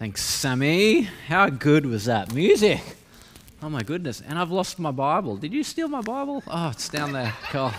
Thanks, Sammy. How good was that music? Oh my goodness. And I've lost my Bible. Did you steal my Bible? Oh, it's down there. Carl.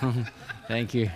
Thank you.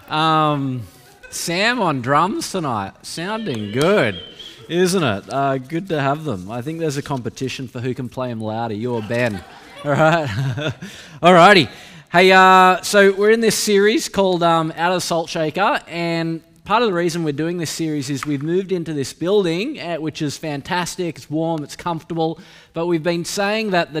Um, Sam on drums tonight. Sounding good, isn't it? Uh, good to have them. I think there's a competition for who can play them louder, you or Ben. All right. Alrighty. Hey, uh, so we're in this series called um, Out of Salt Shaker, and part of the reason we're doing this series is we've moved into this building, uh, which is fantastic. It's warm, it's comfortable. But we've been saying that the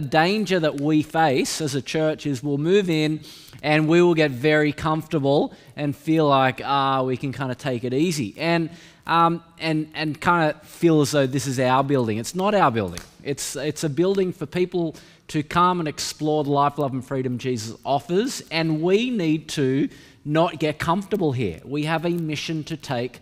danger that we face as a church is we'll move in and we will get very comfortable and feel like, ah, we can kind of take it easy. And um, and, and kind of feel as though this is our building. It's not our building. It's, it's a building for people to come and explore the life, love, and freedom Jesus offers, and we need to not get comfortable here. We have a mission to take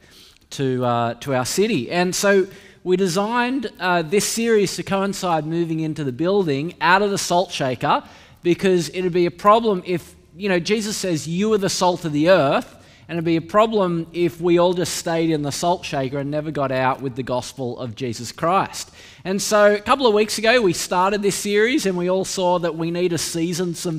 to, uh, to our city. And so we designed uh, this series to coincide moving into the building out of the salt shaker because it'd be a problem if, you know, Jesus says, You are the salt of the earth. And it'd be a problem if we all just stayed in the salt shaker and never got out with the gospel of Jesus Christ. And so a couple of weeks ago, we started this series and we all saw that we need to season some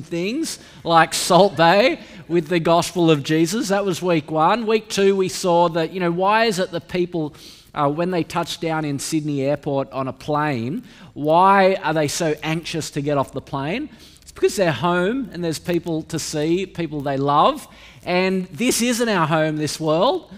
things like Salt Bae with the gospel of Jesus. That was week one. Week two, we saw that, you know, why is it that people. Uh, when they touch down in Sydney Airport on a plane, why are they so anxious to get off the plane? It's because they're home and there's people to see, people they love. And this isn't our home, this world.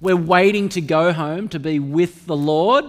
We're waiting to go home to be with the Lord.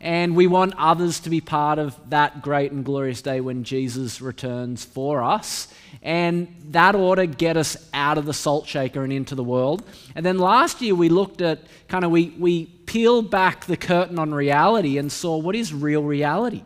And we want others to be part of that great and glorious day when Jesus returns for us. And that ought to get us out of the salt shaker and into the world. And then last year we looked at kind of, we, we peeled back the curtain on reality and saw what is real reality.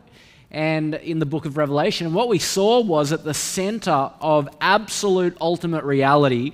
And in the book of Revelation, what we saw was at the center of absolute ultimate reality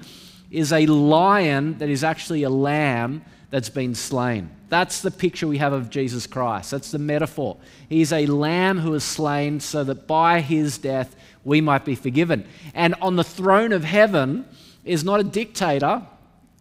is a lion that is actually a lamb that's been slain. That's the picture we have of Jesus Christ. That's the metaphor. He's a lamb who is slain so that by his death we might be forgiven. And on the throne of heaven is not a dictator,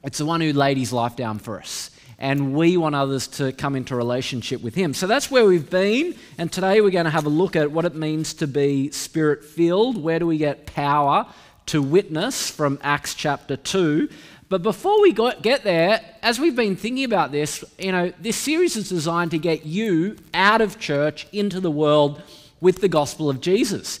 it's the one who laid his life down for us. And we want others to come into relationship with him. So that's where we've been. And today we're going to have a look at what it means to be spirit filled. Where do we get power to witness from Acts chapter 2? But before we got, get there, as we've been thinking about this, you know, this series is designed to get you out of church into the world with the gospel of Jesus.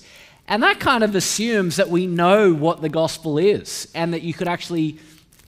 And that kind of assumes that we know what the gospel is and that you could actually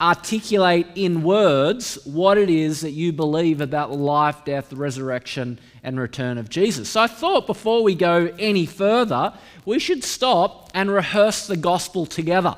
articulate in words what it is that you believe about life, death, resurrection, and return of Jesus. So I thought before we go any further, we should stop and rehearse the gospel together.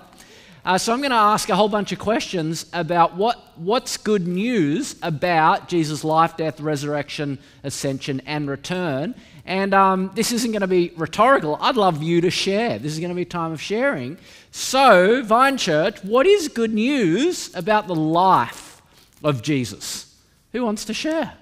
Uh, so I'm going to ask a whole bunch of questions about what, what's good news about Jesus' life, death, resurrection, ascension, and return. And um, this isn't going to be rhetorical. I'd love you to share. This is going to be a time of sharing. So, Vine Church, what is good news about the life of Jesus? Who wants to share?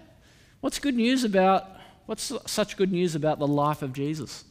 What's good news about, what's such good news about the life of Jesus?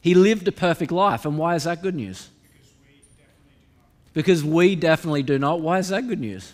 He lived a perfect life. And why is that good news? Because we definitely do not. Why is that good news?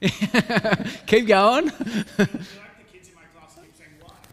keep going.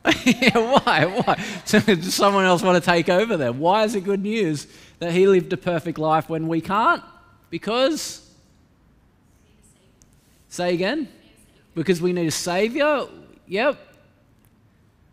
yeah, why? Why? Does someone else want to take over there? Why is it good news that he lived a perfect life when we can't? Because. Say again? Because we need a savior? Yep.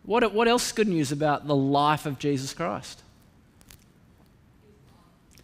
What, what else good news about the life of Jesus Christ?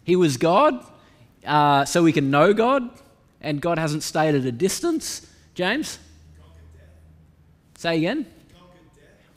He was God, uh, so we can know God and God hasn't stayed at a distance. James? Say again?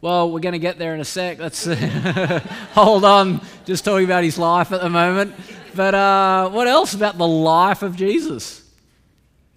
Well, we're going to get there in a sec. Let's hold on. Just talking about his life at the moment. But uh, what else about the life of Jesus?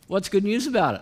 What's good news about it?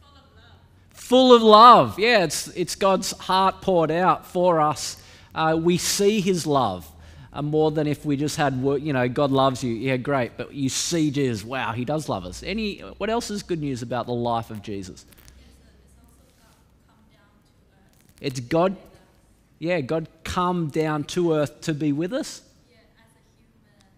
Full of, full of love. Yeah, it's, it's God's heart poured out for us. Uh, we see his love Uh, more than if we just had, you know, God loves you. Yeah, great. But you see Jesus. Wow, he does love us. Any, what else is good news about the life of Jesus? It's God, yeah, God come down to earth to be with us.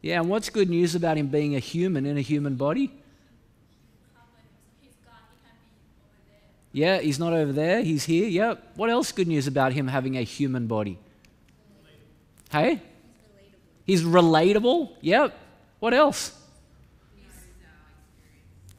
Yeah, and what's good news about him being a human in a human body? Yeah, he's not over there, he's here. Yep. What else good news about him having a human body? Hey? He's relatable. Yep. What else?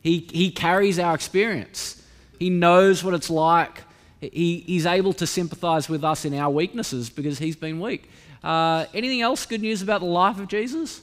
He, he carries our experience. He knows what it's like. He, he's able to sympathize with us in our weaknesses because he's been weak. Uh, anything else good news about the life of Jesus?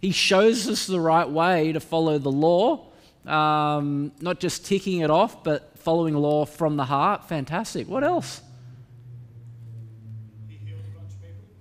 He shows us the right way to follow the law, um, not just ticking it off, but following law from the heart. Fantastic. What else?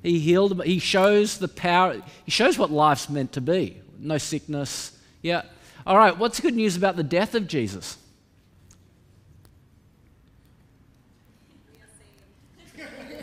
He healed. He shows the power. He shows what life's meant to be. No sickness. Yeah. All right. What's good news about the death of Jesus?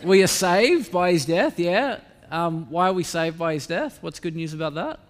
we are saved by his death. Yeah. Um, why are we saved by his death? What's good news about that?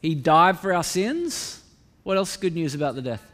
He died for our sins. What else is good news about the death?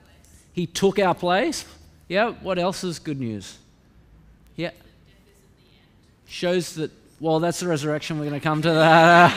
He took our place. Yeah. What else is good news? Yeah. Shows that well, that's the resurrection. We're going to come to that.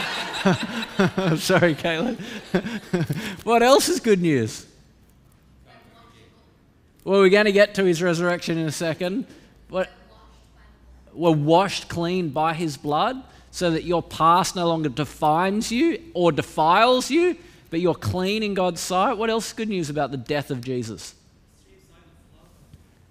Sorry, Caitlin. what else is good news? Well, we're going to get to his resurrection in a second. What? We're washed clean by his blood so that your past no longer defines you or defiles you, but you're clean in God's sight. What else is good news about the death of Jesus?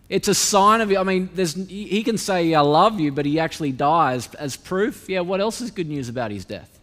It's a sign of, you I mean, there's, he can say, I love you, but he actually dies as proof. Yeah, what else is good news about his death?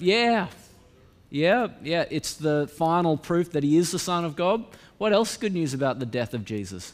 Yeah. Yeah, yeah, it's the final proof that he is the Son of God. What else is good news about the death of Jesus?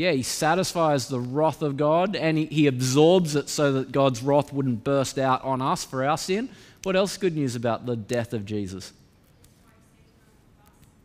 Yeah, he satisfies the wrath of God and he, he absorbs it so that God's wrath wouldn't burst out on us for our sin. What else good news about the death of Jesus?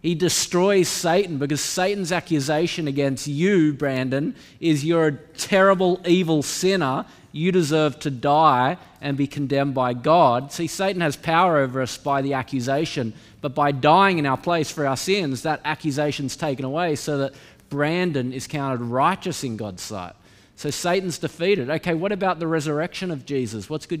He destroys Satan because Satan's accusation against you, Brandon, is you're a terrible, evil sinner. You deserve to die and be condemned by God. See, Satan has power over us by the accusation, but by dying in our place for our sins, that accusation's taken away so that Brandon is counted righteous in God's sight. So Satan's defeated. Okay, what about the resurrection of Jesus? What's good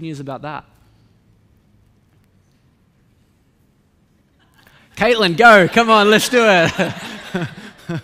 news about that? Caitlin, go. Come on, let's do it.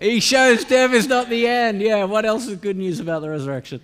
he shows death is not the end. Yeah, what else is good news about the resurrection?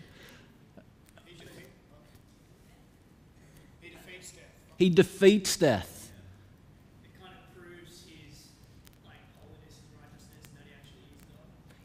He defeats death.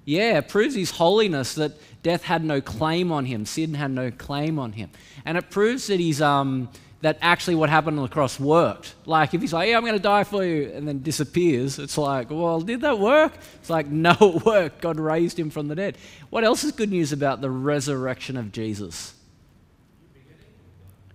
Yeah, it proves his holiness that death had no claim on him, sin had no claim on him. And it proves that he's, um, that actually what happened on the cross worked. Like if he's like, yeah, I'm going to die for you, and then disappears, it's like, well, did that work? It's like, no, it worked. God raised him from the dead. What else is good news about the resurrection of Jesus?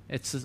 It's a,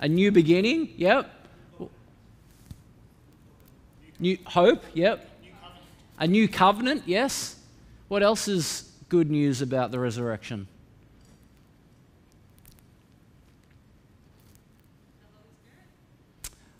a new beginning. Yep. New hope. Yep. A new covenant. Yes. What else is good news about the resurrection?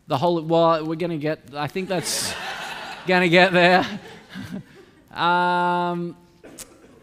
the whole well we're going to get i think that's going to get there um,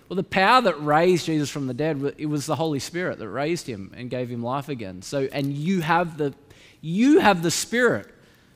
well the power that raised jesus from the dead it was the holy spirit that raised him and gave him life again so and you have the you have the spirit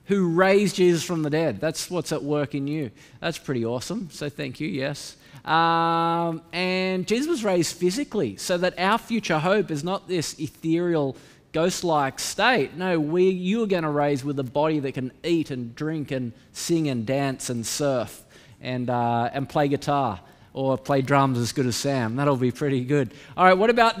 who raised jesus from the dead that's what's at work in you that's pretty awesome so thank you yes um, and jesus was raised physically so that our future hope is not this ethereal ghost like state. No, we, you are going to raise with a body that can eat and drink and sing and dance and surf and, uh, and play guitar or play drums as good as Sam. That'll be pretty good. All right, what about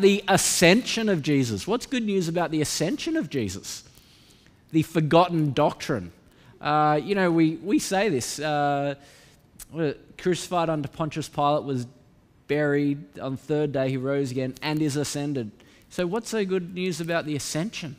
the ascension of Jesus? What's good news about the ascension of Jesus? The forgotten doctrine. Uh, you know, we, we say this uh, crucified under Pontius Pilate, was buried. On the third day, he rose again and is ascended. So, what's so good news about the ascension?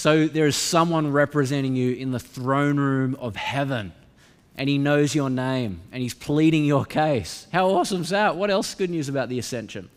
So there is someone representing you in the throne room of heaven, and he knows your name, and he's pleading your case. How awesome is that? What else good news about the ascension?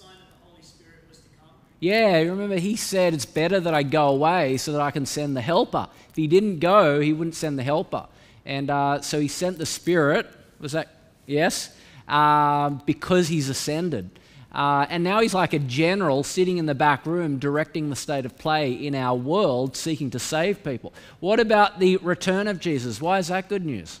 Yeah, remember he said it's better that I go away so that I can send the helper. If he didn't go, he wouldn't send the helper. And uh, so he sent the Spirit. Was that? Yes? Uh, because he's ascended. Uh, and now he's like a general sitting in the back room directing the state of play in our world, seeking to save people. What about the return of Jesus? Why is that good news?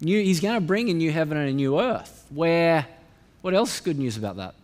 New, he's going to bring a new heaven and a new earth. Where, what else is good news about that?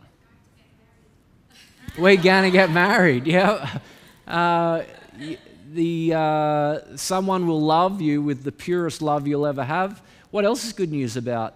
We're going to get married, yeah. Uh, the, uh, someone will love you with the purest love you'll ever have. What else is good news about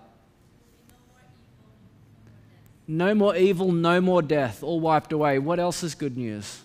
no more evil, no more death, all wiped away. What else is good news?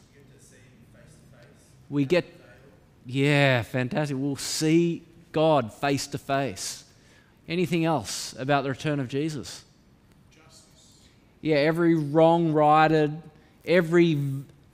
We get, yeah, fantastic. We'll see God face to face. Anything else about the return of Jesus? Justice. Yeah, every wrong righted, every,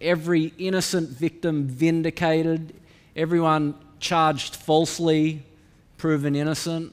every innocent victim vindicated, everyone charged falsely, proven innocent,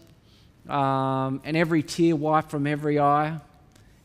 um, and every tear wiped from every eye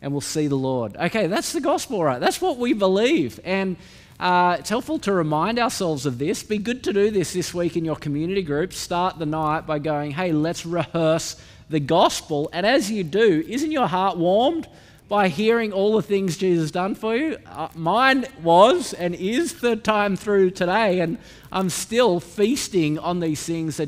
and we'll see the Lord. Okay, that's the gospel, right? That's what we believe. And uh, it's helpful to remind ourselves of this. Be good to do this this week in your community group. Start the night by going, hey, let's rehearse the gospel. And as you do, isn't your heart warmed by hearing all the things Jesus done for you? Uh, mine was and is third time through today, and I'm still feasting on these things that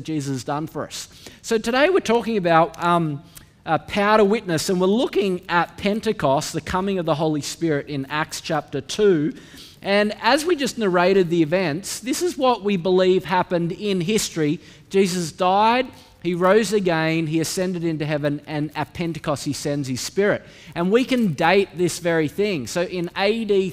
Jesus has done for us. So today we're talking about. Um, uh, power to witness. And we're looking at Pentecost, the coming of the Holy Spirit in Acts chapter 2. And as we just narrated the events, this is what we believe happened in history. Jesus died, he rose again, he ascended into heaven, and at Pentecost he sends his spirit. And we can date this very thing. So in AD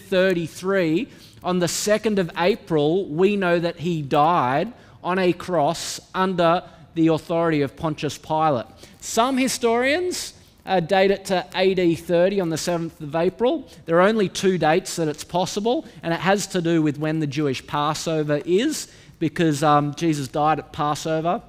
33, on the 2nd of April, we know that he died on a cross under the authority of Pontius Pilate. Some historians uh, date it to AD 30 on the 7th of April. There are only two dates that it's possible, and it has to do with when the Jewish Passover is, because um, Jesus died at Passover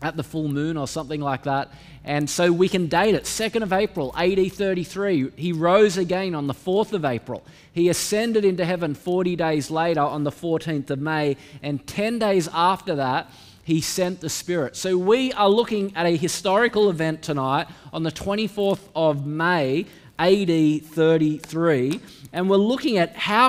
at the full moon or something like that. And so we can date it 2nd of April, AD 33. He rose again on the 4th of April. He ascended into heaven 40 days later on the 14th of May. And 10 days after that, he sent the Spirit. So we are looking at a historical event tonight on the 24th of May, AD 33, and we're looking at how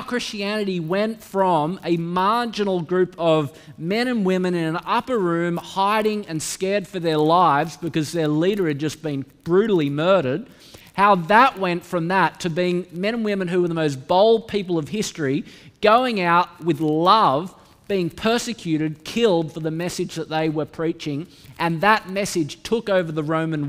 Christianity went from a marginal group of men and women in an upper room hiding and scared for their lives because their leader had just been brutally murdered. How that went from that to being men and women who were the most bold people of history, going out with love being persecuted, killed for the message that they were preaching, and that message took over the Roman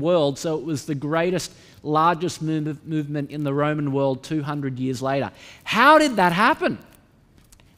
world. So it was the greatest, largest move- movement in the Roman world 200 years later. How did that happen?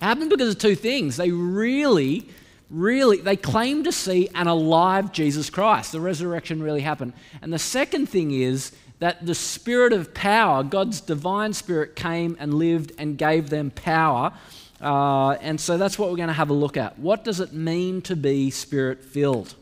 It happened because of two things. They really, really, they claimed to see an alive Jesus Christ. The resurrection really happened. And the second thing is that the spirit of power, God's divine spirit, came and lived and gave them power uh, and so that's what we're going to have a look at. What does it mean to be spirit filled?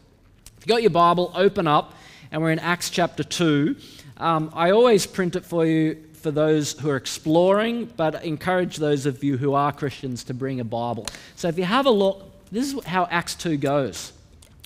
If you've got your Bible, open up, and we're in Acts chapter 2. Um, I always print it for you for those who are exploring, but encourage those of you who are Christians to bring a Bible. So if you have a look, this is how Acts 2 goes.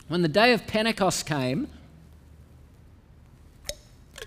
When the day of Pentecost came,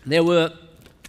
there were,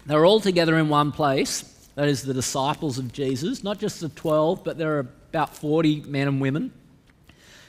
they were all together in one place that is the disciples of Jesus, not just the 12, but there are about 40 men and women.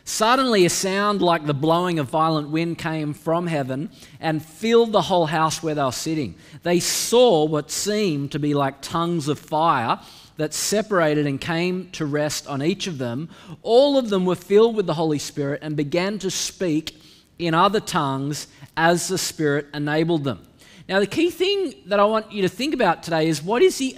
Suddenly, a sound like the blowing of violent wind came from heaven and filled the whole house where they were sitting. They saw what seemed to be like tongues of fire that separated and came to rest on each of them. All of them were filled with the Holy Spirit and began to speak in other tongues as the Spirit enabled them. Now, the key thing that I want you to think about today is what is the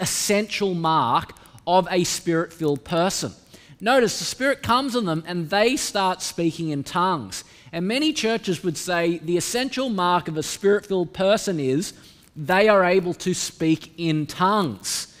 essential mark of a spirit filled person? Notice the Spirit comes on them and they start speaking in tongues. And many churches would say the essential mark of a spirit filled person is they are able to speak in tongues,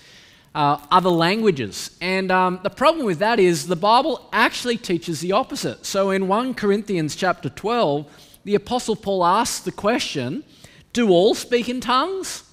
uh, other languages. And um, the problem with that is the Bible actually teaches the opposite. So in 1 Corinthians chapter 12, the Apostle Paul asks the question do all speak in tongues?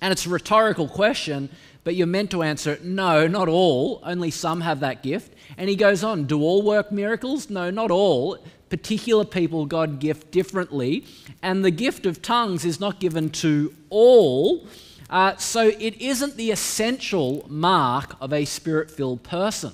And it's a rhetorical question, but you're meant to answer it. no, not all. Only some have that gift. And he goes on do all work miracles? No, not all. Particular people God gift differently. And the gift of tongues is not given to all. Uh, so it isn't the essential mark of a spirit filled person.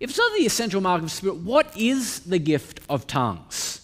If it's not the essential mark of spirit, what is the gift of tongues?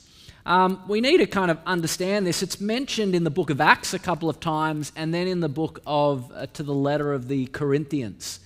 Um, we need to kind of understand this. It's mentioned in the book of Acts a couple of times, and then in the book of uh, to the letter of the Corinthians.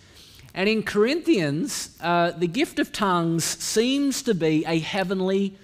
And in Corinthians, uh, the gift of tongues seems to be a heavenly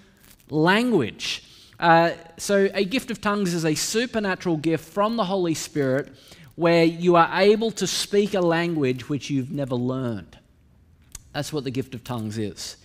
language. Uh, so, a gift of tongues is a supernatural gift from the Holy Spirit where you are able to speak a language which you've never learned. That's what the gift of tongues is.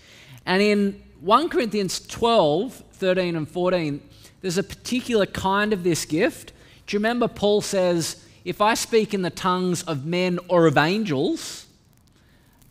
And in 1 Corinthians 12, 13, and 14, there's a particular kind of this gift. Do you remember Paul says, If I speak in the tongues of men or of angels,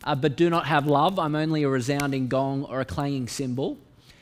uh, but do not have love, I'm only a resounding gong or a clanging cymbal.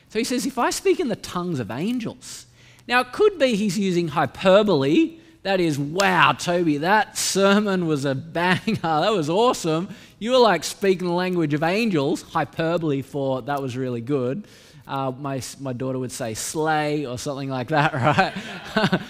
So he says, If I speak in the tongues of angels, now it could be he's using hyperbole that is, wow, Toby, that sermon was a banger. That was awesome. You were like speaking the language of angels, hyperbole for that was really good. Uh, my, my daughter would say slay or something like that, right?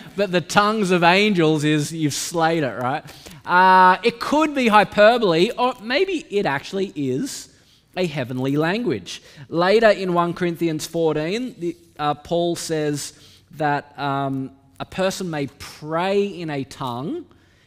but the tongues of angels is you've slayed it, right? Uh, it could be hyperbole, or maybe it actually is a heavenly language. Later in 1 Corinthians 14, the, uh, Paul says that um, a person may pray in a tongue,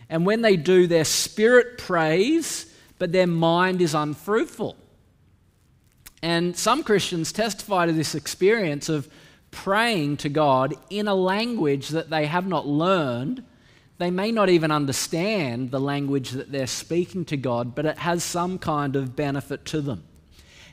and when they do, their spirit prays, but their mind is unfruitful. And some Christians testify to this experience of praying to God in a language that they have not learned. They may not even understand the language that they're speaking to God, but it has some kind of benefit to them.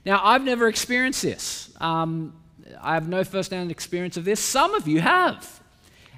Now, I've never experienced this. Um, I have no first hand experience of this. Some of you have.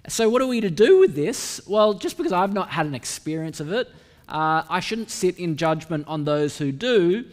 So, what are we to do with this? Well, just because I've not had an experience of it, uh, I shouldn't sit in judgment on those who do.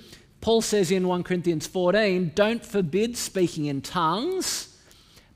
Paul says in 1 Corinthians 14, don't forbid speaking in tongues,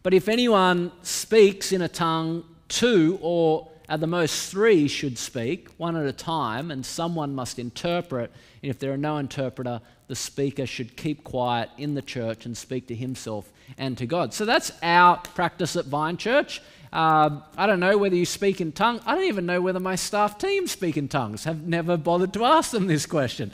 but if anyone speaks in a tongue, two or at the most three should speak, one at a time, and someone must interpret. And if there are no interpreter, the speaker should keep quiet in the church and speak to himself and to God. So that's our practice at Vine Church. Um, I don't know whether you speak in tongues. I don't even know whether my staff team speak in tongues. Have never bothered to ask them this question.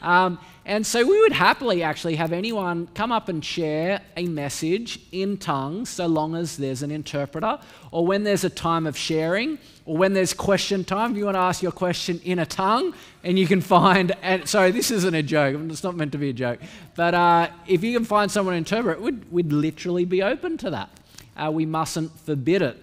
Um, and so we would happily actually have anyone come up and share a message in tongues so long as there's an interpreter, or when there's a time of sharing, or when there's question time. If you want to ask your question in a tongue, and you can find, and sorry, this isn't a joke, it's not meant to be a joke, but uh, if you can find someone to interpret, we'd, we'd literally be open to that. Uh, we mustn't forbid it.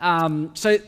Um, so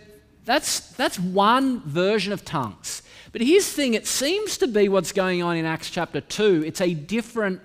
that's, that's one version of tongues. But here's the thing it seems to be what's going on in Acts chapter 2. It's a different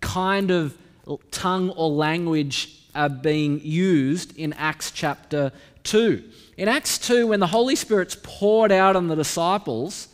kind of tongue or language uh, being used in Acts chapter 2. In Acts 2, when the Holy Spirit's poured out on the disciples,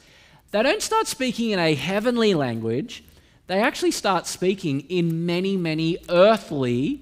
they don't start speaking in a heavenly language, they actually start speaking in many, many earthly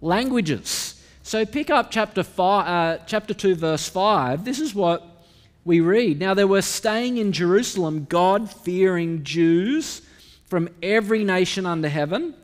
languages. So pick up chapter, five, uh, chapter 2, verse 5. This is what we read. Now there were staying in Jerusalem God fearing Jews from every nation under heaven.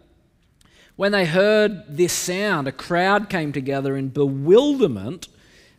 When they heard this sound, a crowd came together in bewilderment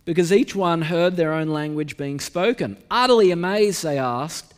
because each one heard their own language being spoken. Utterly amazed, they asked,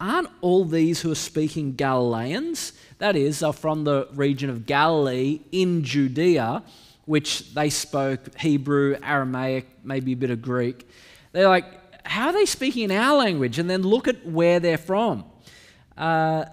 Aren't all these who are speaking Galileans? That is, are from the region of Galilee in Judea which they spoke Hebrew, Aramaic, maybe a bit of Greek. They're like, how are they speaking in our language? And then look at where they're from. Uh,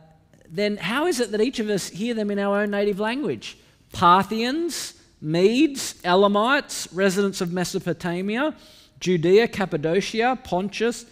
then how is it that each of us hear them in our own native language? Parthians, Medes, Elamites, residents of Mesopotamia, Judea, Cappadocia, Pontus,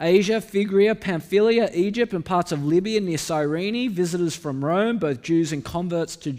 Asia, Phrygia, Pamphylia, Egypt, and parts of Libya near Cyrene, visitors from Rome, both Jews and converts to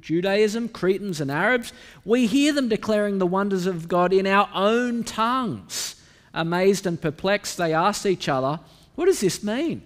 Judaism, Cretans, and Arabs, we hear them declaring the wonders of God in our own tongues. Amazed and perplexed, they asked each other, What does this mean?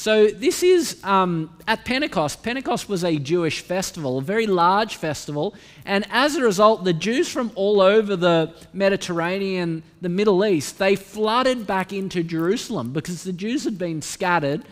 So, this is um, at Pentecost. Pentecost was a Jewish festival, a very large festival. And as a result, the Jews from all over the Mediterranean, the Middle East, they flooded back into Jerusalem because the Jews had been scattered,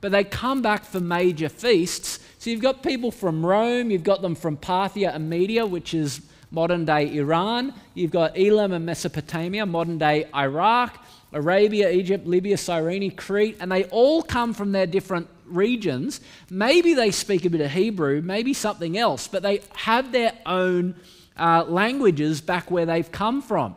but they come back for major feasts. So, you've got people from Rome, you've got them from Parthia and Media, which is modern day Iran, you've got Elam and Mesopotamia, modern day Iraq. Arabia, Egypt, Libya, Cyrene, Crete, and they all come from their different regions. Maybe they speak a bit of Hebrew, maybe something else, but they have their own uh, languages back where they've come from.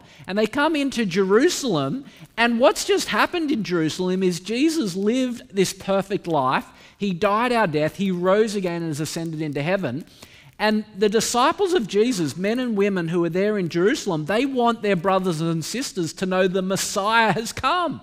And they come into Jerusalem, and what's just happened in Jerusalem is Jesus lived this perfect life. He died our death, he rose again and has ascended into heaven. And the disciples of Jesus, men and women who are there in Jerusalem, they want their brothers and sisters to know the Messiah has come.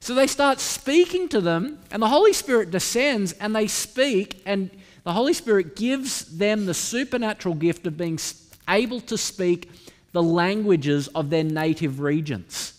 So they start speaking to them, and the Holy Spirit descends and they speak, and the Holy Spirit gives them the supernatural gift of being able to speak the languages of their native regions.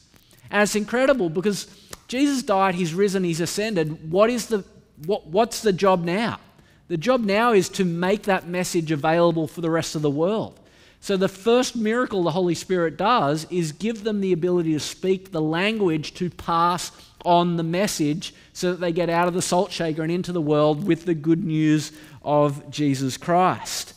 And it's incredible because Jesus died, He's risen, He's ascended. What is the, what, what's the job now? The job now is to make that message available for the rest of the world. So, the first miracle the Holy Spirit does is give them the ability to speak the language to pass on the message so that they get out of the salt shaker and into the world with the good news of Jesus Christ.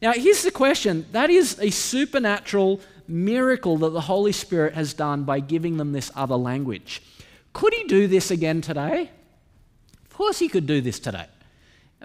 Now, here's the question that is a supernatural miracle that the Holy Spirit has done by giving them this other language. Could he do this again today? Of course, he could do this today.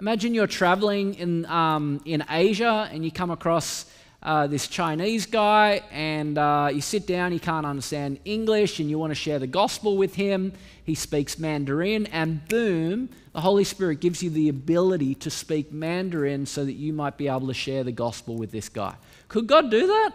Imagine you're traveling in, um, in Asia and you come across uh, this Chinese guy and uh, you sit down, he can't understand English, and you want to share the gospel with him. He speaks Mandarin, and boom, the Holy Spirit gives you the ability to speak Mandarin so that you might be able to share the gospel with this guy. Could God do that?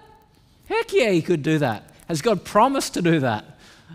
Heck yeah, He could do that. Has God promised to do that?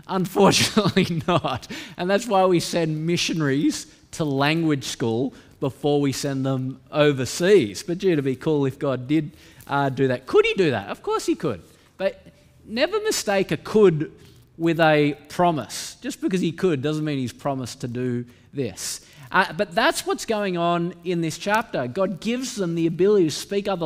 Unfortunately, not. And that's why we send missionaries to language school before we send them overseas. But gee, it'd be cool if God did uh, do that. Could He do that? Of course He could. But never mistake a could with a promise. Just because He could doesn't mean He's promised to do this. Uh, but that's what's going on in this chapter. God gives them the ability to speak other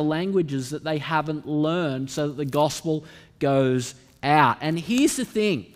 languages that they haven't learned so that the gospel goes out. And here's the thing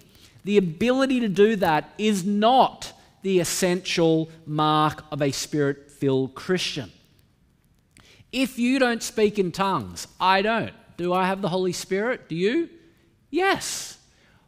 the ability to do that is not the essential mark of a spirit filled Christian. If you don't speak in tongues, I don't. Do I have the Holy Spirit? Do you? Yes.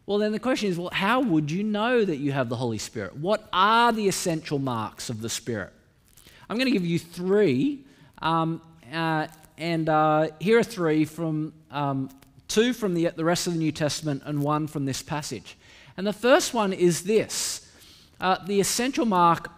Well, then the question is well, how would you know that you have the Holy Spirit? What are the essential marks of the Spirit? I'm going to give you three, um, uh, and uh, here are three from um, two from the, the rest of the New Testament and one from this passage. And the first one is this uh, the essential mark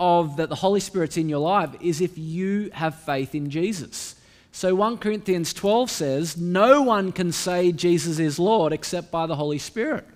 of that the Holy Spirit's in your life is if you have faith in Jesus. So 1 Corinthians 12 says, No one can say Jesus is Lord except by the Holy Spirit.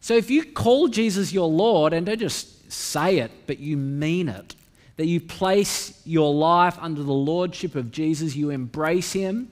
So if you call Jesus your Lord, and don't just say it, but you mean it, that you place your life under the lordship of Jesus, you embrace him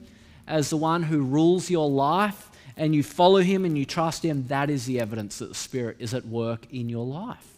as the one who rules your life, and you follow him and you trust him, that is the evidence that the Spirit is at work in your life.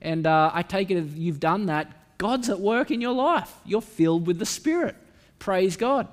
And uh, I take it if you've done that, God's at work in your life. You're filled with the Spirit. Praise God.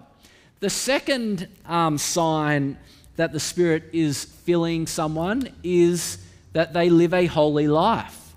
The second um, sign that the Spirit is filling someone is that they live a holy life.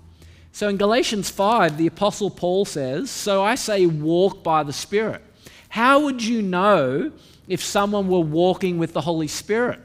So in Galatians 5, the Apostle Paul says, So I say, walk by the Spirit. How would you know if someone were walking with the Holy Spirit?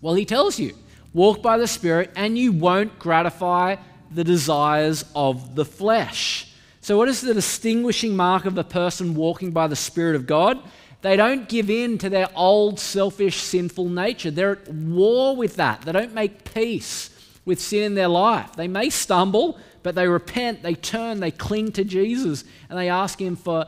Well, he tells you, walk by the Spirit, and you won't gratify the desires of the flesh. So, what is the distinguishing mark of a person walking by the Spirit of God? They don't give in to their old, selfish, sinful nature. They're at war with that. They don't make peace with sin in their life. They may stumble, but they repent, they turn, they cling to Jesus, and they ask Him for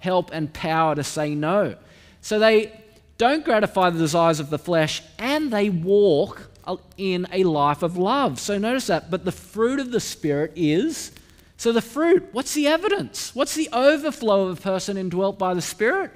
help and power to say no. So they don't gratify the desires of the flesh, and they walk in a life of love. So notice that. But the fruit of the Spirit is. So the fruit, what's the evidence? What's the overflow of a person indwelt by the Spirit?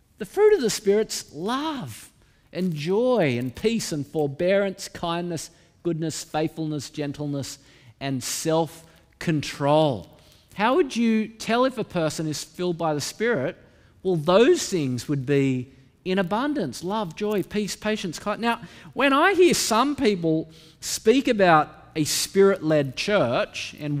The fruit of the Spirit's love and joy and peace and forbearance, kindness, goodness, faithfulness, gentleness, and self control. How would you tell if a person is filled by the Spirit? Well, those things would be in abundance love, joy, peace, patience. Kindness. Now, when I hear some people speak about a spirit led church and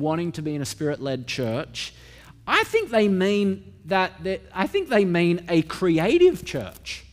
wanting to be in a spirit led church, I think they mean that, I think they mean a creative church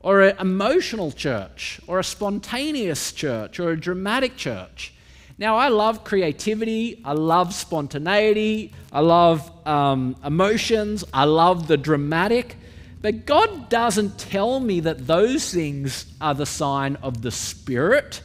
or an emotional church or a spontaneous church or a dramatic church. Now, I love creativity, I love spontaneity, I love um, emotions, I love the dramatic, but God doesn't tell me that those things are the sign of the Spirit.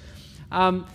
Um,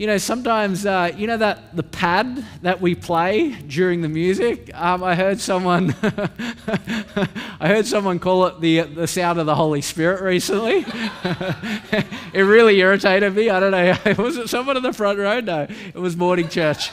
you know, sometimes, uh, you know that the pad that we play during the music. Um, I heard someone, I heard someone call it the the sound of the Holy Spirit recently. it really irritated me. I don't know. Was it someone in the front row? No, it was morning church.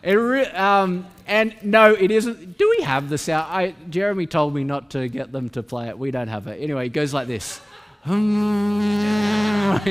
It re- um, and no, it isn't. Do we have the sound? I, Jeremy told me not to get them to play it. We don't have it. Anyway, it goes like this. hey!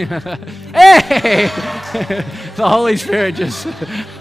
the Holy Spirit just.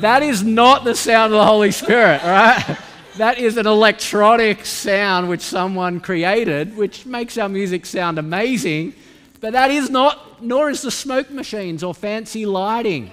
that is not the sound of the Holy Spirit, right? That is an electronic sound which someone created, which makes our music sound amazing, but that is not, nor is the smoke machines or fancy lighting.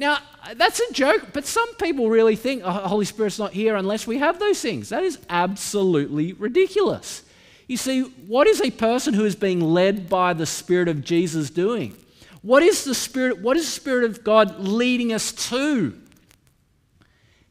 Now, that's a joke, but some people really think oh, Holy Spirit's not here unless we have those things. That is absolutely ridiculous. You see, what is a person who is being led by the Spirit of Jesus doing? What is the Spirit, what is the Spirit of God leading us to?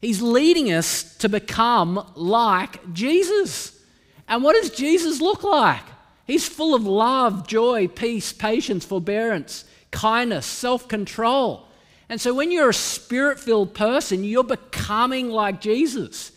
He's leading us to become like Jesus. And what does Jesus look like? He's full of love, joy, peace, patience, forbearance, kindness, self control. And so when you're a spirit filled person, you're becoming like Jesus.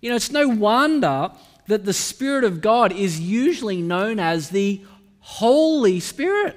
You know, it's no wonder that the Spirit of God is usually known as the Holy Spirit.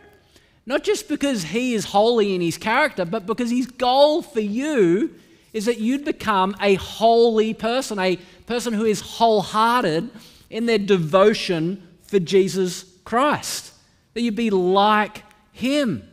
Not just because He is holy in His character, but because His goal for you is that you'd become a holy person, a person who is wholehearted in their devotion for Jesus Christ. That you'd be like Him,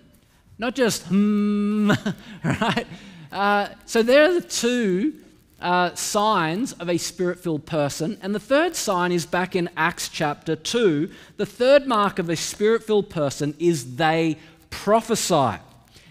not just hmm, right? Uh, so there are the two uh, signs of a spirit filled person. And the third sign is back in Acts chapter 2. The third mark of a spirit filled person is they prophesy.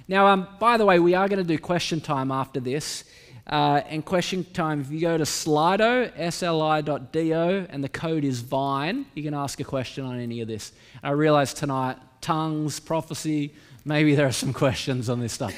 Now, um, by the way, we are going to do question time after this. Uh, and question time, if you go to Slido, sli.do, and the code is VINE, you can ask a question on any of this. I realize tonight, tongues, prophecy, maybe there are some questions on this stuff.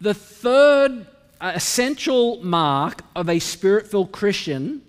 The third essential mark of a spirit filled Christian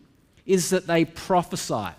is that they prophesy.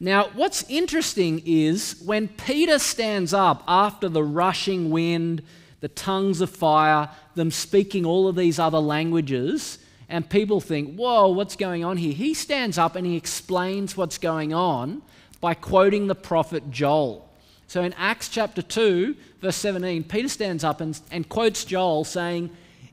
Now, what's interesting is when Peter stands up after the rushing wind, the tongues of fire, them speaking all of these other languages, and people think, whoa, what's going on here? He stands up and he explains what's going on by quoting the prophet Joel. So in Acts chapter 2, verse 17, Peter stands up and, and quotes Joel saying,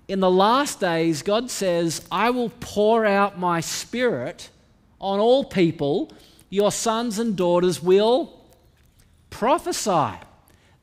in the last days, God says, I will pour out my spirit on all people. Your sons and daughters will prophesy.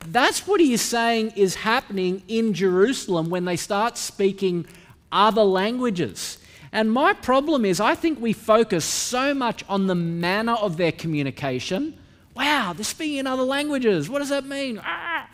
That's what he is saying is happening in Jerusalem when they start speaking other languages. And my problem is, I think we focus so much on the manner of their communication. Wow, they're speaking in other languages. What does that mean? Ah!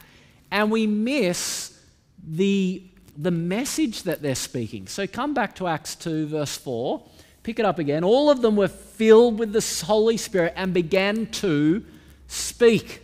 And we miss the the message that they're speaking. So come back to Acts 2, verse 4. Pick it up again. All of them were filled with the Holy Spirit and began to speak.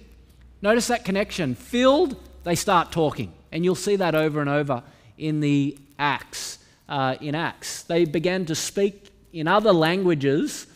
Notice that connection. Filled, they start talking. And you'll see that over and over in the Acts. Uh, in Acts, they began to speak in other languages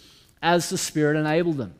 as the Spirit enabled them.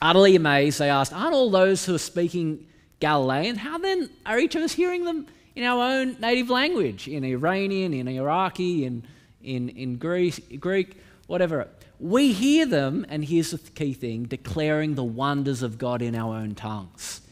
Utterly amazed, they asked, Aren't all those who are speaking Galilean? How then are each of us hearing them in our own native language, in Iranian, in Iraqi, in, in, in Greek, whatever. We hear them, and here's the key thing declaring the wonders of God in our own tongues.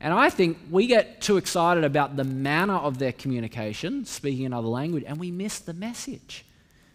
And I think we get too excited about the manner of their communication, speaking another language, and we miss the message.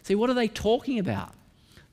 See, what are they talking about?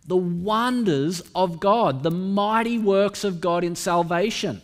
The wonders of God, the mighty works of God in salvation.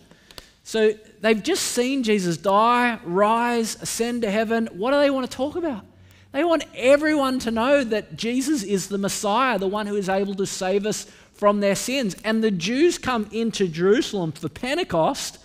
So they've just seen Jesus die, rise, ascend to heaven. What do they want to talk about? They want everyone to know that Jesus is the Messiah, the one who is able to save us from their sins. And the Jews come into Jerusalem for Pentecost.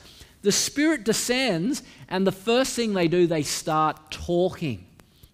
The Spirit descends, and the first thing they do, they start talking.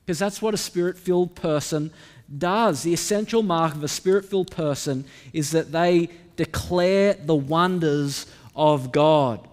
Because that's what a spirit filled person does. The essential mark of a spirit filled person is that they declare the wonders of God.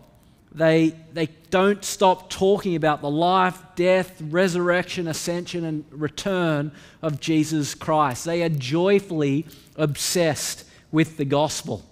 They, they don't stop talking about the life, death, resurrection, ascension, and return of Jesus Christ. They are joyfully obsessed with the gospel.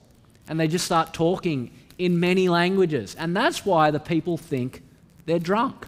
And they just start talking in many languages. And that's why the people think they're drunk.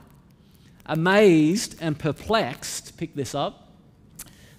Amazed and perplexed, pick this up,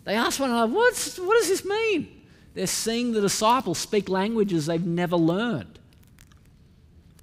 they ask one another, What's, what does this mean? They're seeing the disciples speak languages they've never learned.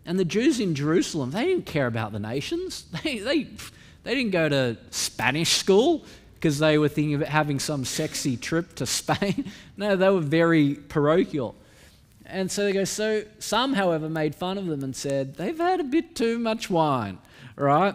And the Jews in Jerusalem, they didn't care about the nations. They, they, they didn't go to Spanish school because they were thinking of having some sexy trip to Spain. no, they were very parochial. And so they go, so some, however, made fun of them and said, they've had a bit too much wine, right?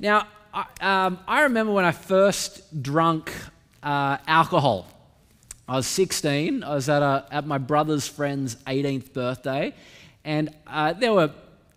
Now, I, um, I remember when I first drunk uh, alcohol. I was 16. I was at, a, at my brother's friend's 18th birthday, and uh, there were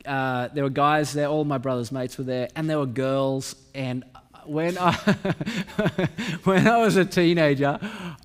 uh, there were guys there, all my brother's mates were there, and there were girls. And when I, when I was a teenager,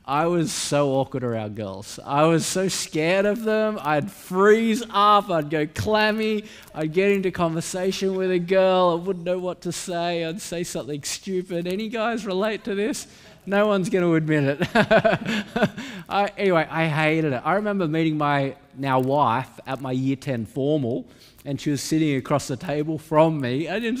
I was so awkward around girls. I was so scared of them. I'd freeze up, I'd go clammy, I'd get into conversation with a girl, I wouldn't know what to say, I'd say something stupid. Any guys relate to this? No one's going to admit it. I, anyway, I hated it. I remember meeting my now wife at my year 10 formal and she was sitting across the table from me. I didn't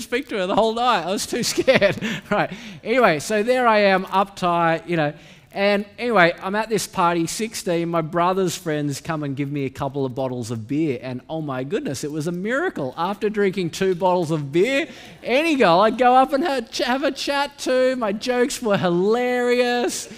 speak to her the whole night. I was too scared. right. Anyway, so there I am, uptight, you know. And anyway, I'm at this party, 16. My brother's friends come and give me a couple of bottles of beer. And oh my goodness, it was a miracle. After drinking two bottles of beer, any girl I'd go up and have a chat to. My jokes were hilarious.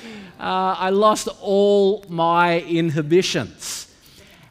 Uh, I lost all my inhibitions.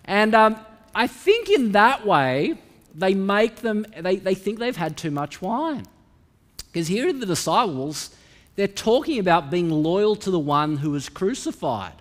And um, I think in that way, they make them, they, they think they've had too much wine. Because here are the disciples, they're talking about being loyal to the one who was crucified.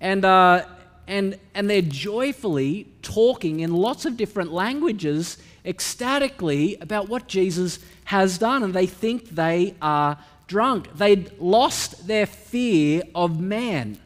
And, uh, and, and they're joyfully talking in lots of different languages, ecstatically, about what Jesus has done. And they think they are drunk. They'd lost their fear of man,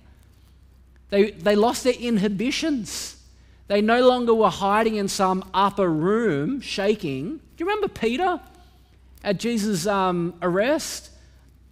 they, they lost their inhibitions. They no longer were hiding in some upper room shaking. Do you remember Peter at Jesus' um, arrest?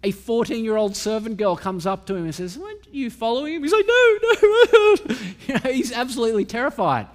A 14 year old servant girl comes up to him and says, Won't you following him? He's like, No, no. you know, he's absolutely terrified.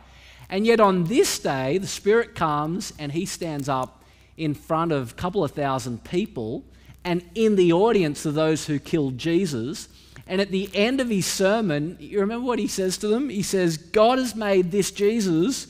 And yet on this day, the Spirit comes and he stands up in front of a couple of thousand people and in the audience of those who killed Jesus and at the end of his sermon, you remember what he says to them? He says, God has made this Jesus,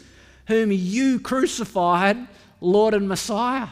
whom you crucified, Lord and Messiah.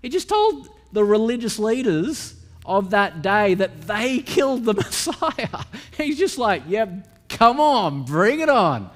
He just told the religious leaders of that day that they killed the Messiah. He's just like, yep, come on, bring it on.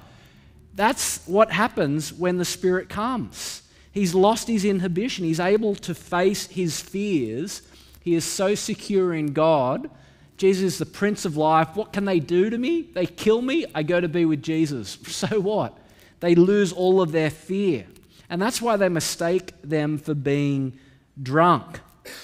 That's what happens when the Spirit comes. He's lost his inhibition. He's able to face his fears. He is so secure in God Jesus is the Prince of Life. What can they do to me? They kill me. I go to be with Jesus. So what? They lose all of their fear. And that's why they mistake them for being drunk.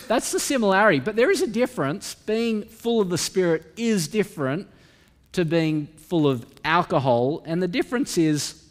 That's the similarity. But there is a difference. Being full of the Spirit is different to being full of alcohol. And the difference is,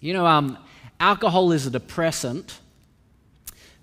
you know, um, alcohol is a depressant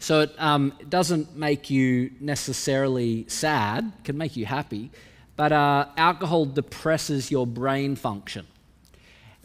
so it, um, doesn't make you necessarily sad, it can make you happy, but uh, alcohol depresses your brain function.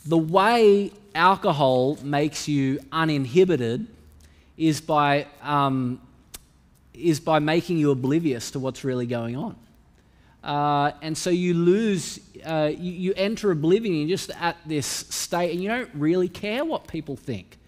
The way alcohol makes you uninhibited is by, um, is by making you oblivious to what's really going on. Uh, and so you lose, uh, you, you enter oblivion, you're just at this state, and you don't really care what people think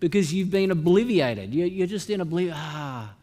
because you've been obliviated. You're, just in oblivion. Ah.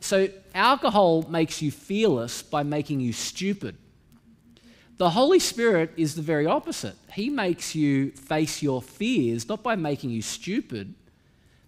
So, alcohol makes you fearless by making you stupid. The Holy Spirit is the very opposite. He makes you face your fears, not by making you stupid,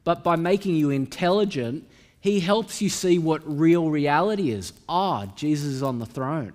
but by making you intelligent, he helps you see what real reality is. Ah, Jesus is on the throne.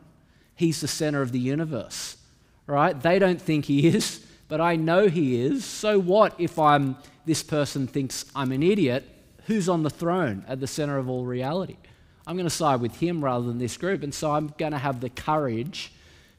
He's the center of the universe. Right? They don't think he is, but I know he is. So what if I'm this person thinks I'm an idiot? Who's on the throne at the center of all reality? I'm going to side with him rather than this group, and so I'm going to have the courage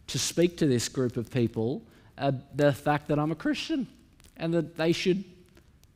to speak to this group of people uh, the fact that I'm a Christian and that they should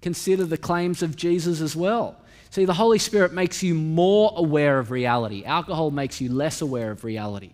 consider the claims of Jesus as well. See, the Holy Spirit makes you more aware of reality. Alcohol makes you less aware of reality.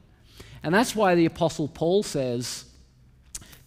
And that's why the Apostle Paul says,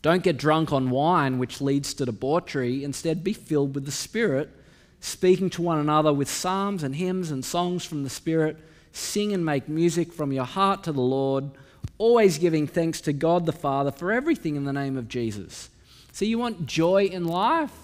Don't get drunk on wine, which leads to debauchery. Instead, be filled with the Spirit, speaking to one another with psalms and hymns and songs from the Spirit. Sing and make music from your heart to the Lord always giving thanks to God the Father for everything in the name of Jesus. So you want joy in life?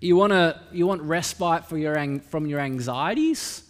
You want, to, you want respite for your, from your anxieties?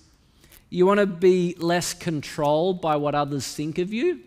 You want to be less controlled by what others think of you?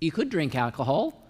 You could drink alcohol.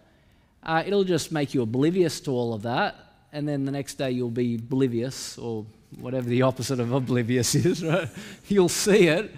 Uh, it'll just make you oblivious to all of that. And then the next day you'll be oblivious, or whatever the opposite of oblivious is, right? You'll see it.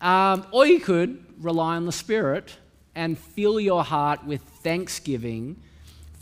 Um, or you could rely on the Spirit and fill your heart with thanksgiving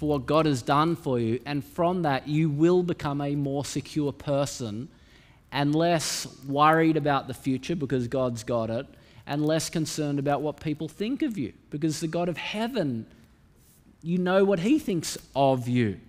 for what God has done for you. And from that, you will become a more secure person and less worried about the future because God's got it, and less concerned about what people think of you because the God of heaven, you know what He thinks of you.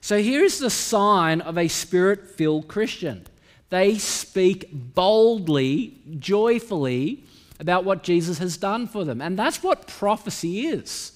So here's the sign of a spirit filled Christian they speak boldly, joyfully about what Jesus has done for them. And that's what prophecy is.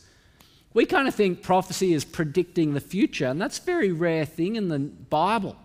We kind of think prophecy is predicting the future, and that's a very rare thing in the Bible.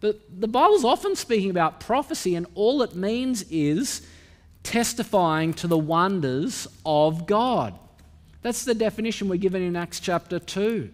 But the Bible's often speaking about prophecy, and all it means is testifying to the wonders of God. That's the definition we're given in Acts chapter 2.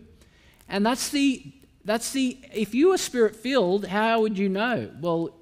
And that's the, that's the, if you were spirit filled, how would you know? Well,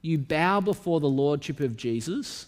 you bow before the lordship of Jesus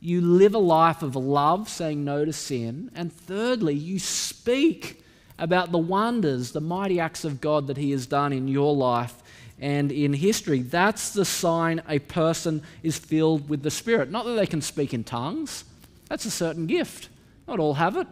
you live a life of love, saying no to sin. And thirdly, you speak about the wonders, the mighty acts of God that He has done in your life and in history. That's the sign a person is filled with the Spirit. Not that they can speak in tongues, that's a certain gift. Not all have it.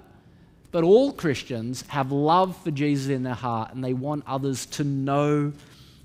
But all Christians have love for Jesus in their heart and they want others to know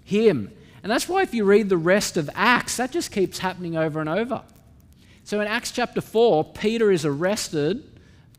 Him. And that's why, if you read the rest of Acts, that just keeps happening over and over. So in Acts chapter 4, Peter is arrested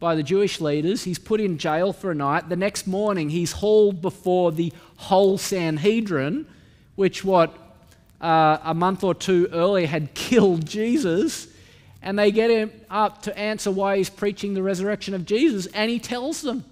by the Jewish leaders. He's put in jail for a night. The next morning, he's hauled before the whole Sanhedrin, which what uh, a month or two earlier had killed Jesus. And they get him up to answer why he's preaching the resurrection of Jesus. And he tells them.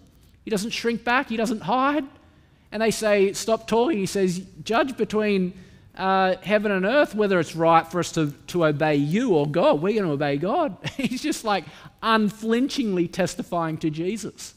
He doesn't shrink back, he doesn't hide. And they say, Stop talking. He says, Judge between uh, heaven and earth whether it's right for us to, to obey you or God. We're going to obey God. He's just like unflinchingly testifying to Jesus.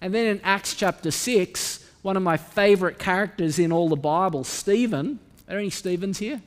And then in Acts chapter 6, one of my favorite characters in all the Bible, Stephen. Are there any Stephens here?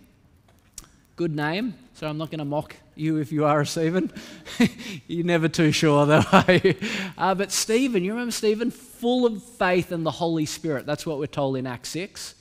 Good name. So I'm not going to mock you if you are a Stephen. You're never too sure, though, are you? Uh, but Stephen, you remember Stephen? Full of faith in the Holy Spirit. That's what we're told in Acts 6.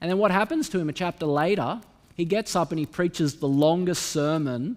And then what happens to him a chapter later? He gets up and he preaches the longest sermon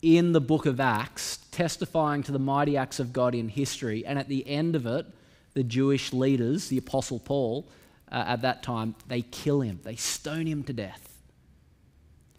in the book of Acts, testifying to the mighty acts of God in history. And at the end of it, the Jewish leaders, the Apostle Paul, uh, at that time, they kill him, they stone him to death.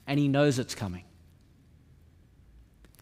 And he knows it's coming.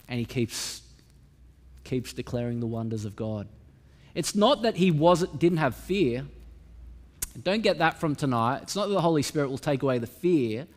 And he keeps, keeps declaring the wonders of God. It's not that he wasn't, didn't have fear. Don't get that from tonight. It's not that the Holy Spirit will take away the fear.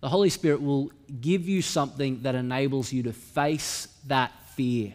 The Holy Spirit will give you something that enables you to face that fear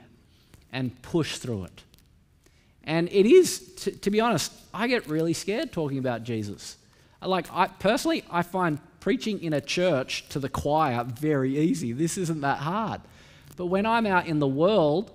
and push through it. And it is, to, to be honest, I get really scared talking about Jesus. Like, I, personally, I find preaching in a church to the choir very easy. This isn't that hard. But when I'm out in the world,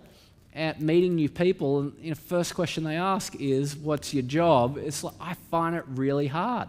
at meeting new people, and the first question they ask is, What's your job? It's like, I find it really hard.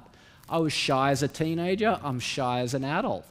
I was shy as a teenager, I'm shy as an adult.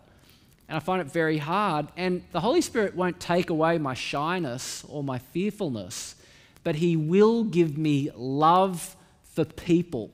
And I find it very hard. And the Holy Spirit won't take away my shyness or my fearfulness, but He will give me love for people.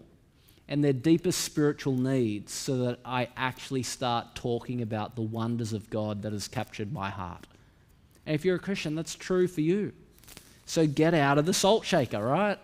and their deepest spiritual needs so that I actually start talking about the wonders of God that has captured my heart. And if you're a Christian, that's true for you. So get out of the salt shaker, right?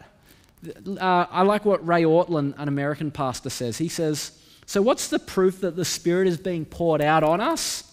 Uh, I like what Ray Ortlund, an American pastor, says. He says, So, what's the proof that the Spirit is being poured out on us?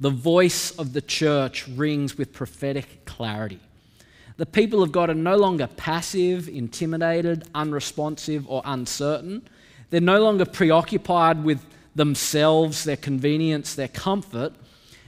The voice of the church rings with prophetic clarity. The people of God are no longer passive, intimidated, unresponsive, or uncertain. They're no longer preoccupied with themselves, their convenience, their comfort.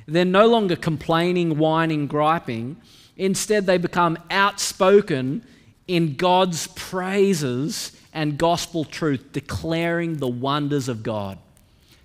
They're no longer complaining, whining, griping. Instead, they become outspoken in God's praises and gospel truth, declaring the wonders of God.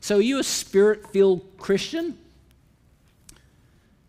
So, are you a spirit filled Christian?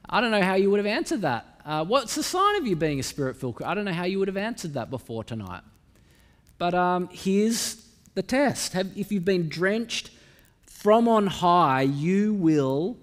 I don't know how you would have answered that. Uh, what's the sign of you being a spirit filled? I don't know how you would have answered that before tonight. But um, here's the test. Have, if you've been drenched from on high, you will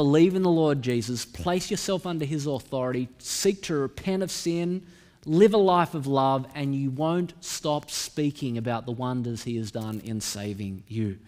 believe in the Lord Jesus, place yourself under his authority, seek to repent of sin, live a life of love, and you won't stop speaking about the wonders he has done in saving you.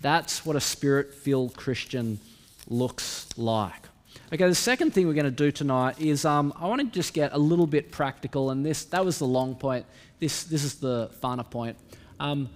That's what a spirit filled Christian looks like. Okay, the second thing we're going to do tonight is um, I want to just get a little bit practical, and this that was the long point. This this is the funner point. Um,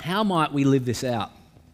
how might we live this out?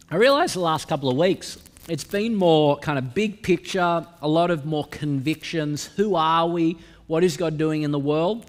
I realised the last couple of weeks it's been more kind of big picture, a lot of more convictions. Who are we? What is God doing in the world?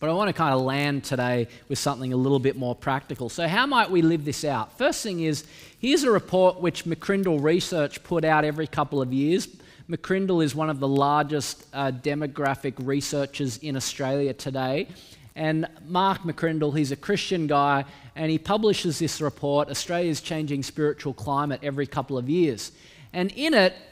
But I want to kind of land today with something a little bit more practical. So, how might we live this out? First thing is here's a report which McCrindle Research put out every couple of years. McCrindle is one of the largest uh, demographic researchers in Australia today. And Mark McCrindle, he's a Christian guy, and he publishes this report, Australia's Changing Spiritual Climate, every couple of years. And in it,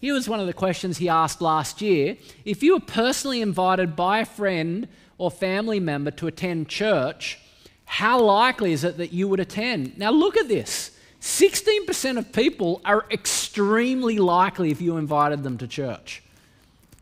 here was one of the questions he asked last year. If you were personally invited by a friend or family member to attend church, how likely is it that you would attend? Now, look at this 16% of people are extremely likely if you invited them to church.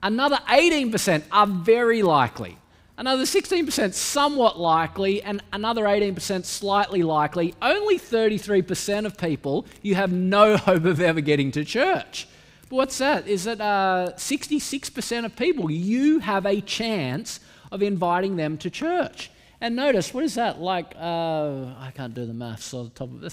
Another 18% are very likely. Another 16% somewhat likely, and another 18% slightly likely. Only 33% of people you have no hope of ever getting to church. But what's that? Is that uh, 66% of people you have a chance of inviting them to church. And notice, what is that? Like, uh, I can't do the maths on the top of it.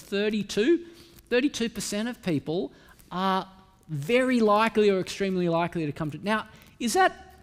32? 32% of people are very likely or extremely likely to come to. Now, is that,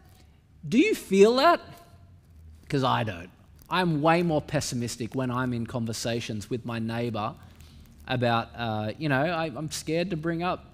do you feel that? Because I don't. I'm way more pessimistic when I'm in conversations with my neighbor about, uh, you know, I, I'm scared to bring up.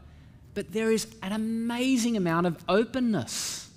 But there is an amazing amount of openness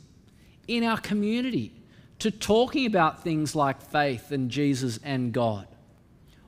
in our community to talking about things like faith and Jesus and God.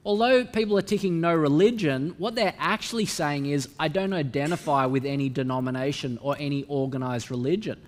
Although people are ticking no religion, what they're actually saying is, I don't identify with any denomination or any organized religion.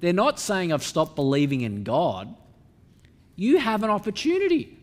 They're not saying, I've stopped believing in God. You have an opportunity,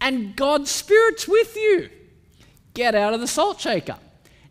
and God's Spirit's with you. Get out of the salt shaker.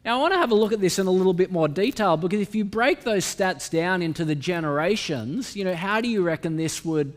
Now, I want to have a look at this in a little bit more detail because if you break those stats down into the generations, you know, how do you reckon this would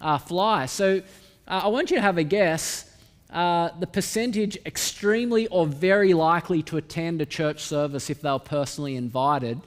uh, fly? So, uh, I want you to have a guess. Uh, the percentage extremely or very likely to attend a church service if they were personally invited.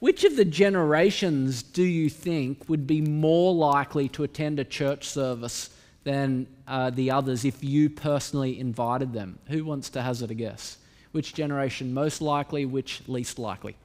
Which of the generations do you think would be more likely to attend a church service than uh, the others if you personally invited them? Who wants to hazard a guess? Which generation most likely, which least likely?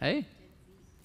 Hey?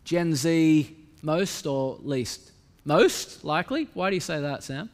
Gen Z most or least? Most likely? Why do you say that, Sam?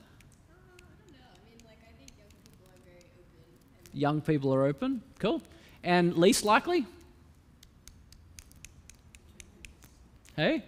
young people are open. Cool. And least likely? Hey?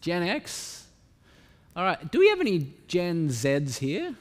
Gen X. Gen X. All right. Do we have any Gen Zs here?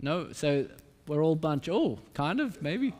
No. So we're all bunch. Oh, kind of, maybe.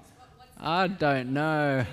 I don't know.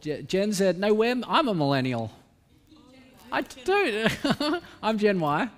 Gen Z. No, we're, I'm a millennial. I don't. I'm Gen Y.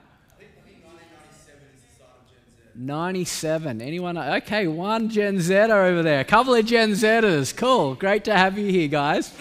97. Anyone? Okay, one Gen Zer over there. A couple of Gen Zers. Cool. Great to have you here, guys.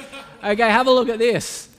Okay, have a look at this.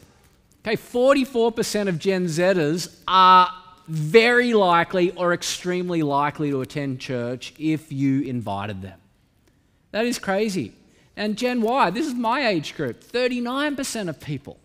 Okay, 44% of Gen Zers are very likely or extremely likely to attend church if you invited them. That is crazy. And Gen Y, this is my age group, 39% of people.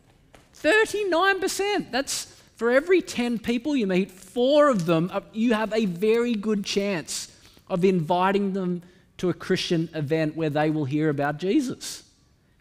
39%. That's for every 10 people you meet, four of them, uh, you have a very good chance of inviting them to a Christian event where they will hear about Jesus.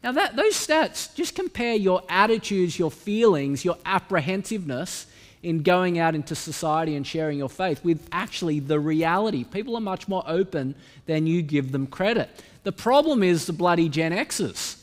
Now, that, those stats, just compare your attitudes, your feelings, your apprehensiveness in going out into society and sharing your faith with actually the reality. People are much more open than you give them credit. The problem is the bloody Gen Xers,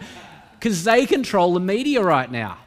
because they control the media right now.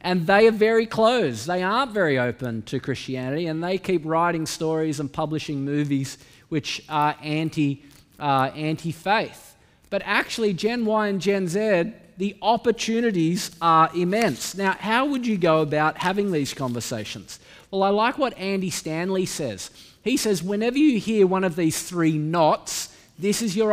And they are very closed. They aren't very open to Christianity, and they keep writing stories and publishing movies which are anti, uh, anti-faith. But actually, Gen Y and Gen Z, the opportunities are immense. Now, how would you go about having these conversations? Well, I like what Andy Stanley says. He says, whenever you hear one of these three nots, this is your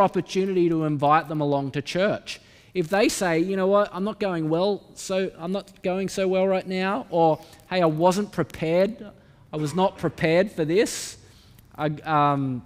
opportunity to invite them along to church. If they say, you know what, I'm not going well, so I'm not going so well right now, or hey, I wasn't prepared, I was not prepared for this, I, um,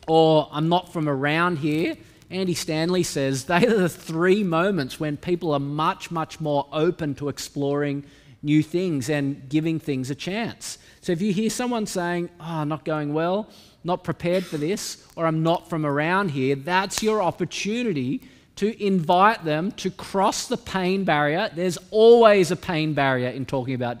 or I'm not from around here. Andy Stanley says they are the three moments when people are much, much more open to exploring new things and giving things a chance. So if you hear someone saying, Oh, I'm not going well, not prepared for this, or I'm not from around here, that's your opportunity to invite them to cross the pain barrier. There's always a pain barrier in talking about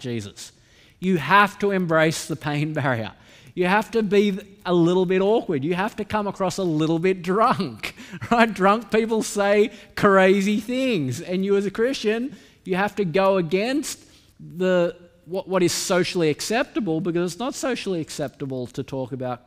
Jesus. You have to embrace the pain barrier. You have to be a little bit awkward. You have to come across a little bit drunk, right? Drunk people say crazy things. And you, as a Christian, you have to go against the, what, what is socially acceptable because it's not socially acceptable to talk about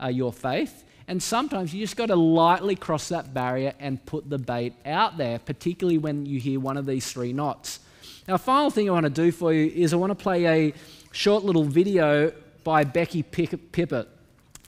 uh, your faith. And sometimes you just got to lightly cross that barrier and put the bait out there, particularly when you hear one of these three nots. Now, final thing I want to do for you is I want to play a short little video by Becky Pippert.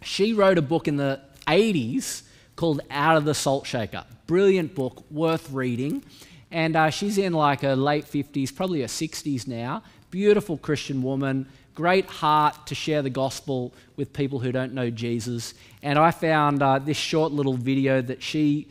She wrote a book in the 80s called Out of the Salt Shaker. Brilliant book, worth reading. And uh, she's in like her late 50s, probably her 60s now. Beautiful Christian woman, great heart to share the gospel with people who don't know Jesus. And I found uh, this short little video that she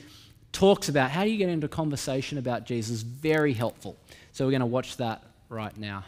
talks about how do you get into conversation about Jesus very helpful. So we're going to watch that right now.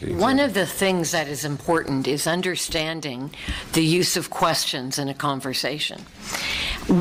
One of the things that is important is understanding the use of questions in a conversation.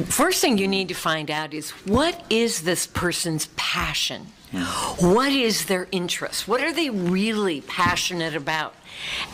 First thing you need to find out is what is this person's passion? Hmm. What is their interest? What are they really passionate about?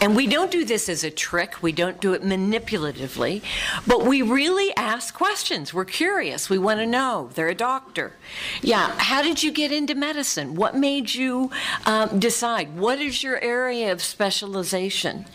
And we don't do this as a trick, we don't do it manipulatively, but we really ask questions. We're curious, we want to know. They're a doctor. Yeah, how did you get into medicine? What made you um, decide? What is your area of specialization?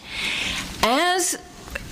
As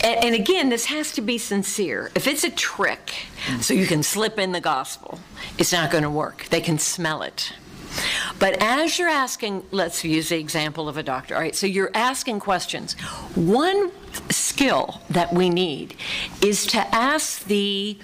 and, again, this has to be sincere. If it's a trick, so you can slip in the gospel, it's not going to work. They can smell it. But as you're asking, let's use the example of a doctor. All right, so you're asking questions. One skill that we need is to ask the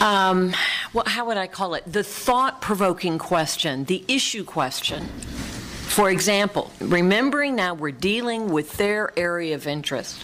um, well, how would I call it? The thought provoking question, the issue question. For example, remembering now we're dealing with their area of interest.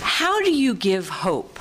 How do you give hope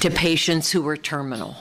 to patients who are terminal?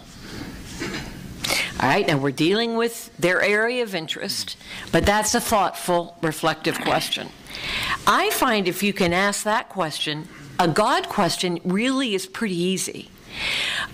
All right, and we're dealing with their area of interest, but that's a thoughtful, reflective question. I find if you can ask that question, a God question really is pretty easy.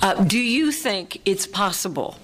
Uh, do you think it's possible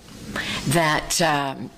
that um,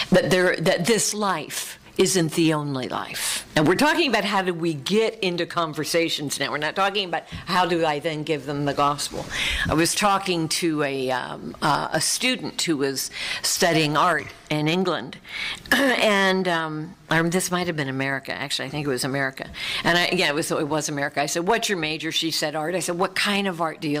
that there that this life isn't the only life. And we're talking about how do we get into conversations now. We're not talking about how do I then give them the gospel. I was talking to a, um, uh, a student who was studying art in England, and um, this might have been America. Actually, I think it was America. And I, yeah, it was it was America. I said, "What's your major?" She said, "Art." I said, "What kind of art do you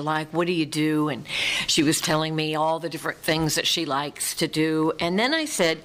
like? What do you do?" And she was telling me all the different things that she likes to do. And then I said,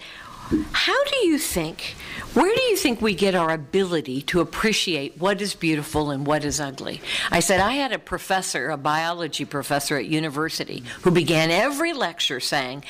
how do you think, where do you think we get our ability to appreciate what is beautiful and what is ugly? I said, I had a professor, a biology professor at university, who began every lecture saying,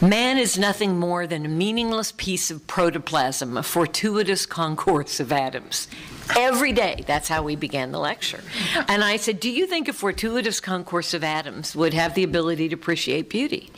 Man is nothing more than a meaningless piece of protoplasm, a fortuitous concourse of atoms. Every day, that's how we began the lecture. And I said, Do you think a fortuitous concourse of atoms would have the ability to appreciate beauty?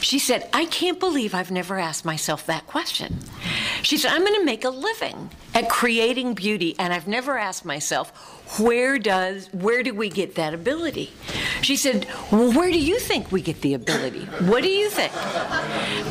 She said, I can't believe I've never asked myself that question. She said, I'm going to make a living at creating beauty, and I've never asked myself, where does where do we get that ability she said well where do you think we get the ability what do you think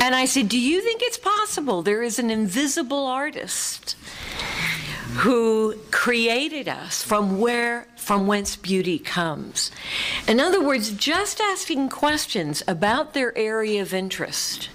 and i said do you think it's possible there is an invisible artist who created us from where from whence beauty comes in other words just asking questions about their area of interest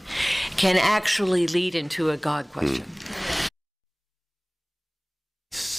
can actually lead into a god question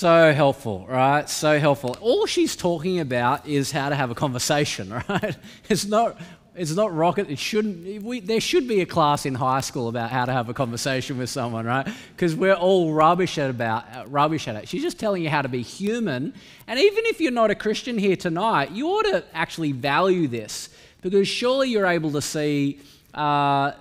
so helpful, right? So helpful. All she's talking about is how to have a conversation, right? It's not it's not rocket. It shouldn't. We, there should be a class in high school about how to have a conversation with someone, right? Because we're all rubbish at about rubbish at it. She's just telling you how to be human. And even if you're not a Christian here tonight, you ought to actually value this because surely you're able to see uh,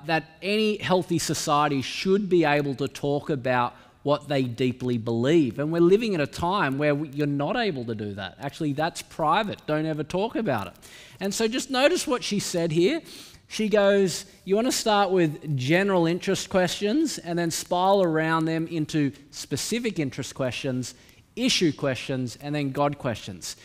that any healthy society should be able to talk about what they deeply believe. And we're living in a time where you're not able to do that. Actually, that's private. Don't ever talk about it. And so just notice what she said here. She goes, You want to start with general interest questions and then spiral around them into specific interest questions, issue questions, and then God questions.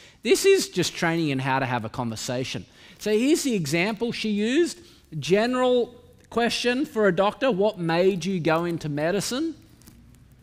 This is just training in how to have a conversation. So here's the example she used general question for a doctor What made you go into medicine?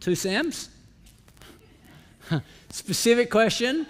Two Sams? Specific question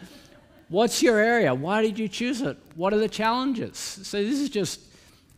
What's your area? Why did you choose it? What are the challenges? So, this is just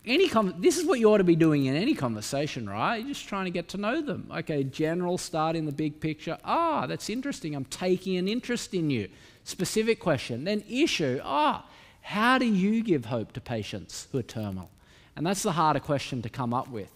any com- this is what you ought to be doing in any conversation, right? You're just trying to get to know them. Okay, general start in the big picture. Ah, that's interesting. I'm taking an interest in you. Specific question. Then issue. Ah, how do you give hope to patients who are terminal? And that's the harder question to come up with.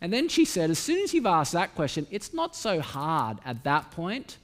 And then she said, as soon as you've asked that question, it's not so hard at that point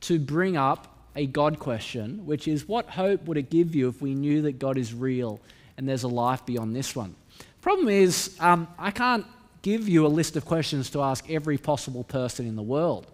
to bring up a God question, which is what hope would it give you if we knew that God is real and there's a life beyond this one? Problem is, um, I can't give you a list of questions to ask every possible person in the world.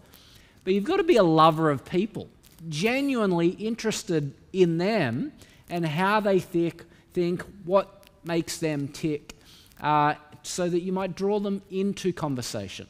But you've got to be a lover of people, genuinely interested in them and how they think, think what makes them tick. Uh, so that you might draw them into conversation.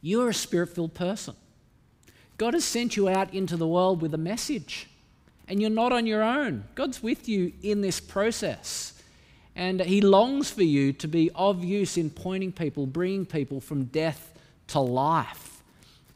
You are a spirit filled person. God has sent you out into the world with a message, and you're not on your own. God's with you in this process. And He longs for you to be of use in pointing people, bringing people from death to life.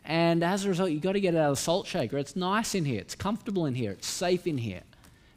And as a result, you've got to get out of the salt shaker. It's nice in here, it's comfortable in here, it's safe in here.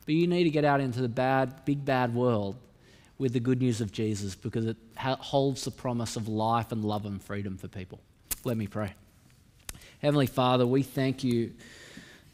But you need to get out into the bad, big bad world with the good news of Jesus because it holds the promise of life and love and freedom for people. Let me pray. Heavenly Father, we thank you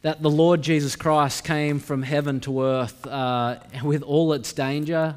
that the Lord Jesus Christ came from heaven to earth uh, with all its danger,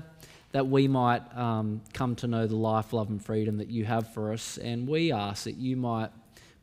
that we might um, come to know the life, love, and freedom that you have for us. And we ask that you might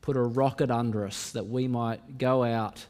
put a rocket under us, that we might go out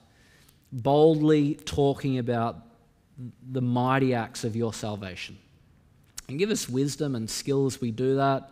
boldly talking about the mighty acts of your salvation. And give us wisdom and skill as we do that.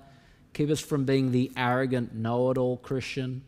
Keep us from being the arrogant, know it all Christian.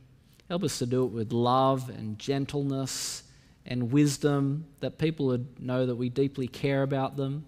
Help us to do it with love and gentleness and wisdom, that people would know that we deeply care about them.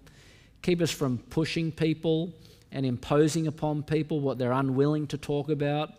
Keep us from pushing people and imposing upon people what they're unwilling to talk about.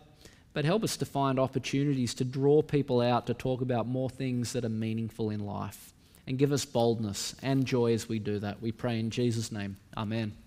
But help us to find opportunities to draw people out to talk about more things that are meaningful in life. And give us boldness and joy as we do that. We pray in Jesus' name. Amen.